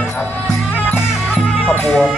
นะครับขบวน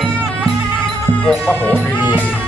วงพระโหรี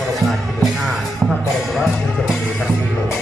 บรมราชินีนาถพระบราชชนนีพันปีหลวง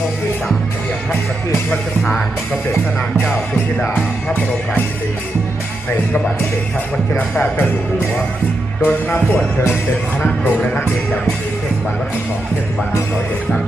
องค์ที่สามเตรียมพระประทีปพระราชทานสมเด็จพระนางเจ้าสุธิดาพระบรมราชินี ในพระบาทสมเด็จพระวชิรเกล้าเจ้าอยู่หัว โดยคณะผู้อัญเชิญเป็นคณะครูและนักเรียนจากโรงเรียนเทศบาลวัดทองเทศบาลร้อยเอ็ดครับ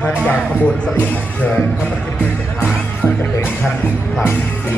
ท่านจากขบวนสลิมอัญเชิญพระประทีปพระราชทานจะเป็นท่านหลักดี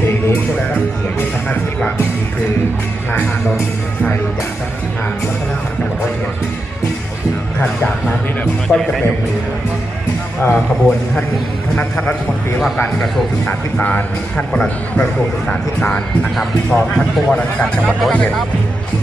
ปีนี้ผู้ได้รับเกียรติที่ทำหน้าที่หลักดีคือนายอานนท์สิงห์ชัยจากสำนักงานวัฒนธรรมจังหวัดร้อยเอ็ดถัดจากนั้นก็จะเป็นเอ่อ ขบวนท่านท่านท่านรัฐมนตรีว่าการกระทรวงศึกษาธิการ ท่านประหลัดกระทรวงศึกษาธิการนะครับพร้อมท่านผู้ว่าราชการจังหวัดร้อยเอ็ด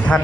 ท่าน